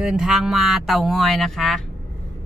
เดินทางมาเต่างอยนะคะ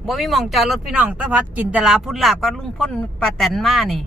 บ่มีหมองจอดรถพี่น้องตะพัดจินตลาพุทธลาบก็ลุงพ่นปาแตนมานี่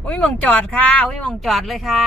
บ่มีหมองจอดค่ะบ่มีหมองจอดเลยค่ะ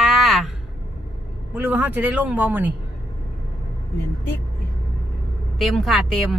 บ่รู้ว่าเขาจะได้ลงบ่มื้อนี่เน้นติ๊กเต็มค่ะเต็ม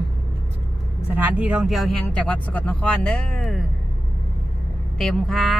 สถานที่ท่องเที่ยวแห่งจังหวัดสกลนครเด้อเต็มค่ะ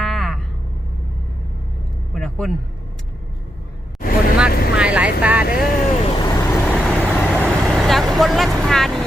คุณนะคุณคนมากมายหลายตาเด้อ จากอุบนราชธานี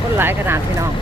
คนหลายขนาดพี่น้อง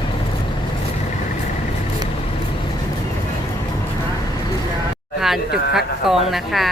ผ่านจุดคัดกองนะคะ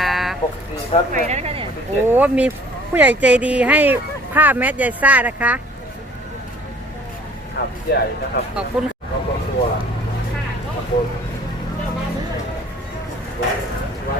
ไปได้คะเนี่ยโอ้มีผู้ใหญ่ใจดีให้ผ้าแมสยายซ่านะคะครับใหญ่นะครับขอบคุณครอบครัวตำบล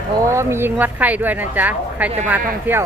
โอ้มียิงวัดไข้ด้วยนะจ๊ะ ใครจะมาท่องเที่ยว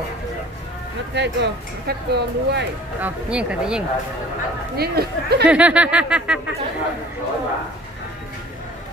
มัดใกล้กองคัดกรองด้วยเอายิงค่ะจะยิงนี่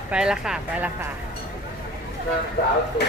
ไปละค่ะ ไปละค่ะนางสาวสุข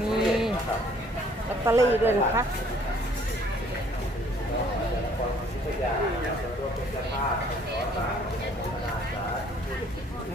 มีลอตเตอรี่ด้วยนะคะ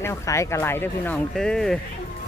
แนวขายกระไหลด้วยพี่น้องคือ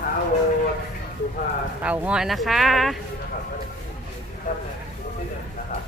ท้าวโวสุภา เต่างอยนะคะเวศนะครั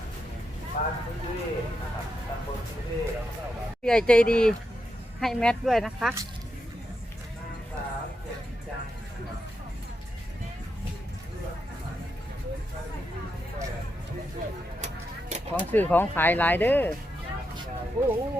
บตำบลนิเวศผู้ใหญ่ใจดีให้แมทด้วยนะคะของซื้อของขายหลายเด้อโอ้โห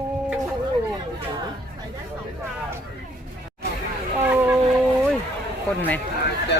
โอ้ย คนไหม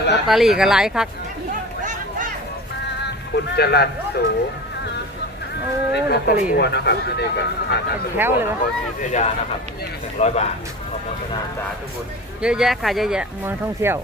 ลอตเตอรี่ก็หลายคักคุณจรันโสโอ้ในยคลรออตบเตอรี่ครัวนะครับอันนี้ก็ผ่านทางสมุทรแถวเลยวะนครศรีอยุธยานะครับหนึ่งร้อยบาทขอบคุณนาสาธุบุญเยอะแยะค่ะเยอะแยะเมืองท่องเที่ยว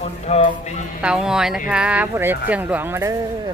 คุณทองดีเตางอยนะคะผู้ใดอยากเสี่ยงดวงมาเด้อ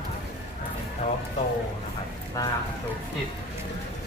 ทองโตนะครับนางสมจิต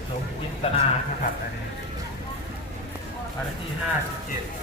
สมจิตนานะครับอันนี้วันที่ห้าสิบเจ็ดทับ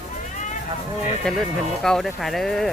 โอ้เจ็ดจะเลื่อนขึ้นกว่าเก่าเด้อค่ะเด้อ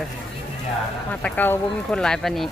วิทยานะคมารับแตะเก่าบ่มีคนหลายปานนี้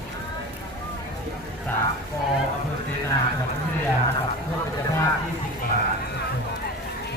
สามกอำเภอเสนาจังหวัดวิทยานะครับเพื่อเป็นเจ้าภาพที่สิบบาท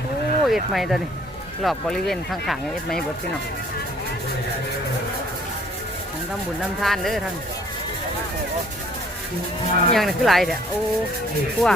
โอ้เอ็ดใหม่ตัวนี้รอบบริเวณข้างๆเอ็ดใหม่เบดพี่น้องของทำบุญทำทานเด้อท่านอิหยังนี่คือหลายเด้อโอ้กลัว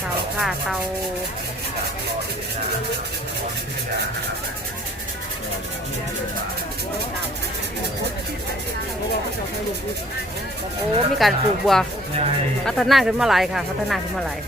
เตาค่ะเตาโอ้มีการปลูกบัว พัฒนาขึ้นมาหลายค่ะ พัฒนาขึ้นมาหลาย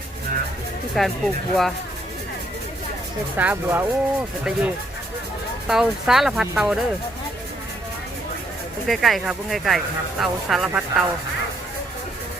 มีการปลูกบัวเฮ็ดสาบัวโอ้เป็นตะยูเตาสารพัดเตาเด้อ ใกล้ๆค่ะเบิ่งใกล้ๆเตาสารพัดเตา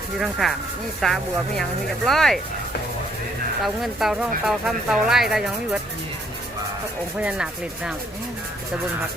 อยู่ทางข้างนี่สาบัวมีอย่างเรียบร้อย เตาเงินเตาทองเตาคำเตาไร่ได้ยังไม่เบิดพระองค์พญานาคฤทธิ์น้ำตะเบึงครับ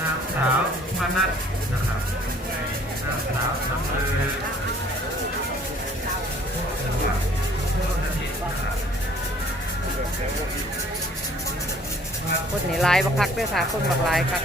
นางสาวพนัทนะครับนางสาวน้ำเอิญค คนนี่ลายบักคักเด้วยค่ะ คนบักลายครับ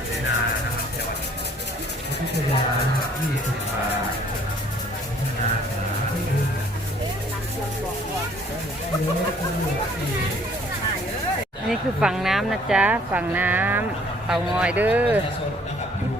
นี่คือฝั่งน้ำนะจ๊ะ ฝั่งน้ำเต่างอยเด้อ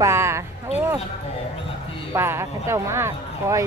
ป่า โอ้ป่าข้าเจ้ามากคอย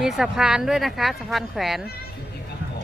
มีสะพานด้วยนะคะ สะพานแขวน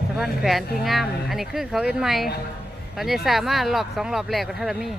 สะพานแขวนที่งาม อันนี้คือเขาเอ็นไม้ตอนนี้สามารถรอบสองรอบแรกก็ทารามี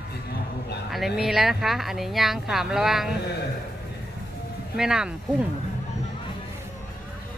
อันนี้มีแล้วนะคะ อันนี้ย่างขามระวังแม่น้ำพุ่ง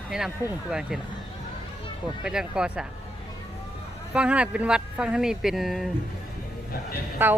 แม่น้ำพุ่งคือว่าสิล่ะพวกก็ยังกอสร้างฝั่งข้างในเป็นวัดฝั่งข้างนี้เป็นเตา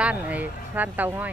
ล้านไอ้ล้านเตาง่อย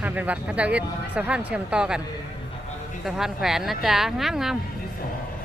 ข้างเป็นวัดเขาเจะเอ็ดสะพานเชื่อมต่อกันสะพานแขวนนะจ๊ะงามงาม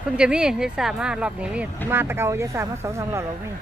เพิ่งจะมียายสามารอบนี้มีมาตะเกายายสามาสองสามรอบแล้วนี่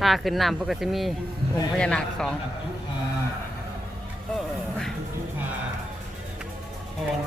ถ้าขึ้นน้ำพิ่นก็จะมีองค์พญานาคสองอ่า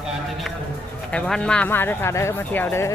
การจะนับแต่พันมามาเด้อค่ะเด้อมาเที่ยวเด้อ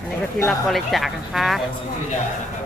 อันนี้ก็ที่รับบริจาคนะคะกรศรีวิทยานะครับ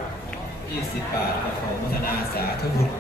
20บาทของพัฒนาสาธุบุตร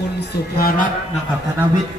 คุณสุภารัตน์นะครับธนวิทย์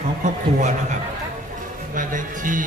ของครอบครัวนะครับบ้านเลขที่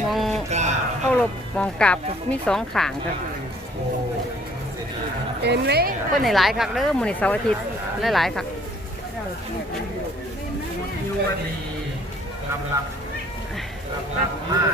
60มอง9เข้าหลบมองกลับมีสองขางค่ะโอ้เห็นไหมคนในหลายคักเด้อมื้อนี้เสาร์อาทิตย์หลายๆคักยั่วดีกำลังกำลังมาก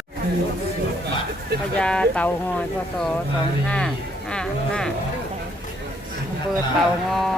พญาเต่างอยพศสองห้าห้าห้าอำเภอเต่างอยจัง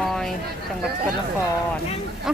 หวัดสกลนครเอ้า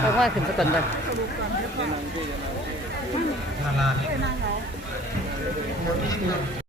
เต่างอยขึ้นไปก่อนเลยนาราธิ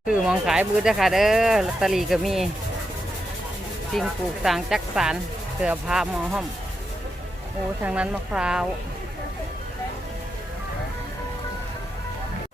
คือมองขายบูธนะคะเด้อลอตเตอรี่ก็มีสิ่งปลูกสร้างจักสารเสือผ้าหมอห้อมโอ้ทางนั้นมะพร้าว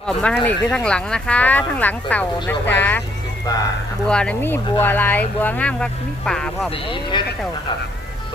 ออกมาทางนี้คือทางหลังนะคะทางหลังเต่านะจ๊ะ40บาทบัวนะมีบัวลายบัวงามก็มีป่าพร้อมโอ้กระเจ้าส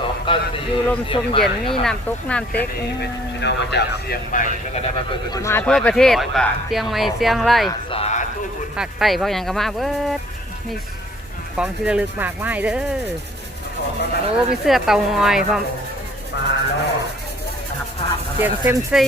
องเก้าสี่อยู่ลมชมเย็นมีน้ำตกน้ำเต็กนี่เป็นพี่น้องมาจากเชียงใหม่แล้วก็ได้มาเปิดกระตุ้นมาทั่วประเทศร้อยบาทเชียงใหม่เชียงรายสาธุบุญภาคใต้ภาคหยังก็มาเบิดมีของที่ระลึกมากมายเด้อโอ้มีเสื้อเต่างอยพร้อมมาแล้วเสียงเซยมซี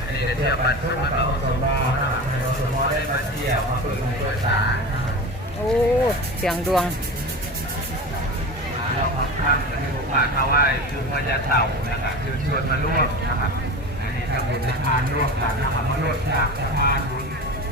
อันนี้เที่ยวบัตรทุกมาต่อสมอนะครับให้เราสมอได้มาเที่ยวมาเปิดหูเปิดตานะครับ โอ้เสียงดวงเราขอบคุณในบุคคลเขาว่าคือพญาเต่านะครับคือชวนมาร่วมนะครับอันนี้ทำบุญทานร่วมกันนะครับมาร่วมจากทานบุญ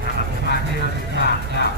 นะครับทานที่เราถึงหลักจาก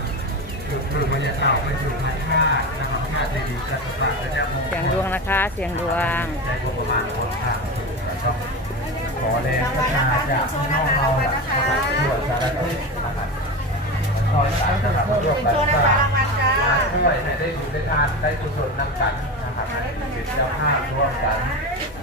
คือคือพญาเต่าไปสู่พระธาตุนะครับพระธาตุเจดีย์จัตุรัสพระเจ้าโมเสียงดวงนะคะ เสียงดวงใจก็ประมาณคนข้างต้องขอแรงพัฒนาจากพี่น้องเรานะครับทั่วสารทิศ นะครับขอสารสำหรับร่วมกันสร้างช่วยได้ดูได้ทานได้กุศลนำกันนะครับเป็นเจ้าภาพร่วมกัน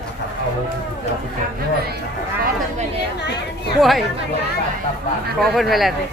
นะครับเอาเรากุศลร่วมนะครับห่วมกันตับบาตรขอเพิ่นไปแล้วสิ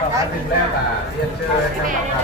ก็มาถึงแล้วยสิบ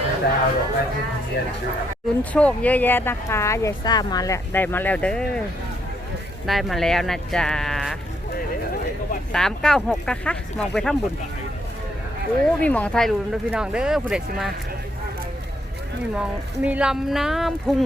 พระดาวหลวงพ่อที่เทียนนะครับลุ้นโชคเยอะแยะนะคะยายซ่ามาแล้ว ได้มาแล้วเด้อ ได้มาแล้วนะจ๊ะ สามเก้าหกกะคะมองไปทำบุญโอ้มีมองไทยรูนด้วยพี่น้องเด้อผู้เด็กสิมา มีมองมีลำน้ำพุง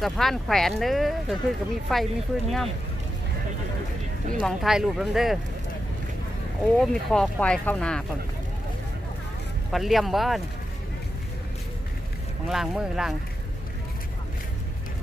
สะพานแขวนเด้อก็คือก็มีไฟมีพื้นงามมีมองไทยรูปลำเด้อโอ้ มีคอควายเข้านาก่อนปันเลี่ยมบ้านของล่างมือล่าง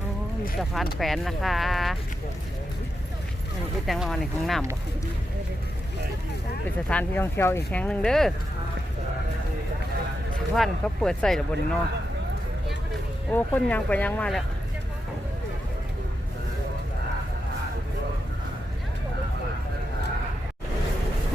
อ๋อมีสะพานแขวนนะคะ อันนี้คือจังนอนในของน้ำบ่เป็นสถานที่ท่องเที่ยวอีกแห่งหนึ่งเด้อสะพานเขาเปิดใส่รือบนนอโอ้ คนยังไปยังมาแล้ว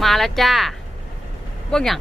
มาแล้วจ้าบ่ยัง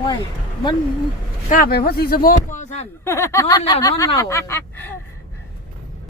ว้ยมันกล้าไปเพราะสีสมองว่าสั่นนอนแล้วนอนเล่า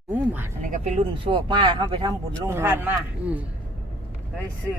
โอ้มาอันนี้ก็เป็นรุ่นสวกมาเขาไปทำบุญลงทานมาอืมก็เลยซื้อ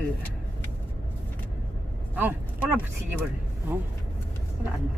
เอ้าคนละสีบ่เลยเอาคนละอันบ่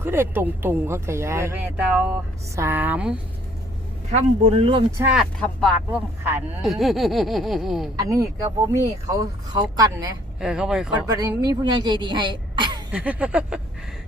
คือได้ตรงๆครับแต่ยายเกิดแม่เตาสามทำบุญร่วมชาติทำบาตรร่วมขัน อันนี้ก็บ่มีเขาเขากันนะเออเข้าไปมัเขานประเด็นมีผู้ใหญ่ใจดีให้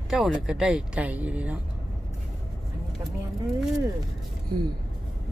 เจ้าเนี่ยก็ได้ใจอยู่ดีเนาะอันนี้ก็แม่นเด้ออืม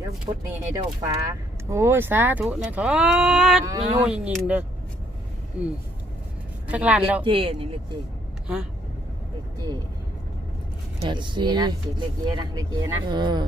เดี๋ยวพุดนี้ให้ดอกฟ้า โอ้ยสาธุนะทอดมีโยยิงๆเด้ออืมจักลานแล้ว เลขเจนี่เลขเจฮะเลขเจแปเลดขเจสี่นะสิเลขเจนะเลขเจนะเออ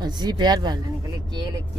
อันสี่แปดบันอันนี้ก็เลขเจเลขเจ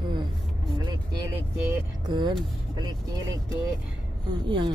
เอออันนี้ก็เลขเจเลขเจเกินอันนี้ก็เลขเจเลขเจเอออิหยังไง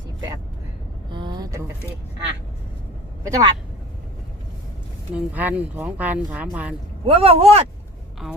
สี่แปดอ่าเป็นถูกกระสิอะไปจังหวัดหนึ่งพันสองพันสามพันหัวบ่หัวด เอา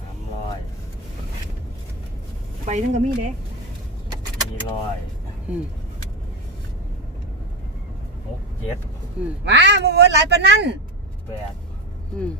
สามร้อย ไปนึงก็มีเด้มีร้อยอืมหกเจ็ดอืมมาบ่เวิร์ดหลายปานนั้นแปดอืม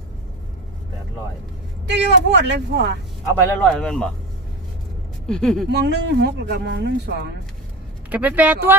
แปแปดร้อยเจ้าอย่ามาพูดเลยพ่อเอาไปละร้อยแมันบ่มองหนึ่งหกแล้วก็มองหนึ่งสองก็เป็นแปดตัว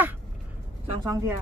สองสองเทีย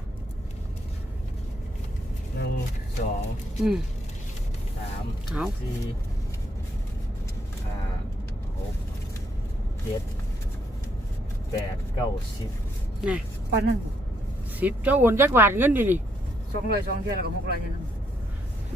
หนึ่งสองอืมสามเอาสี่ห้าหก เจ็ดแปดเก้าสิบนี่ปานนั้นสิบเจ้าโอนจักบาทเงินดินี่สองร้อยสองเทียแล้วก็หกร้อยเทียนึง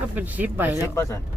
ก็เป็นสิบใบไปแล้สิวบเปอร์เซ็นต์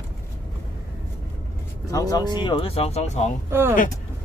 สองสองสี่หรือสองสองสองเออ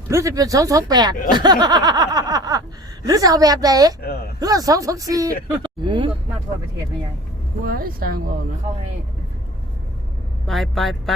หรือจะเป็นสองสองแปดหรือจะเอาแบบไหนเออหรือสองสองสี่หืมรถมาทั่วประเทศนะยายว้ายสร้างเอานะ เขาให้ไปไปไป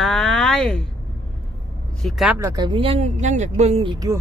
สิกลับแล้วก็ยังยังอยากเบิ่งอีกอยู่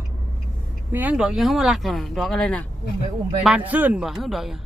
มีหยังดอกยังเขามารักเท่านั้นดอกอะไรนะอุ้มไปอุ้มไปบานซื่นบ่เฮาดอกหยัง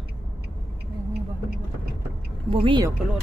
บ่มีดอกไปโลด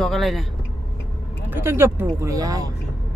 ดอกอะไรนะก็ต้องจะปลูกเลยยาย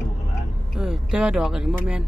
ปลูกร้านเออแต่ว่าดอกอันนี้บ่แม่น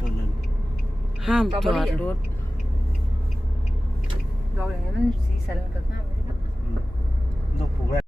ต้นหนึ่งห้ามจอดรถดอกอย่างนี้มันสีสันมันก็งามเลยนะอืมต้องปลูกแล้ว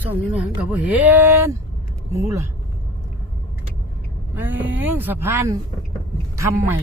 ส่องนี่หน่อยก็บ่เห็น มึงรู้ล่ะแม่งสะพานทำใหม่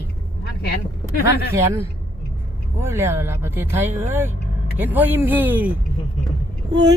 พันแขนพันแขน โอ้ยแล้วล่ะประเทศไทยเอ้ย เห็นพ่อยิ้มฮีอุ้ย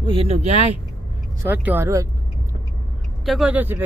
ไม่เห็นดอกยายสอจอด้วย เจ้าก็จะสิไป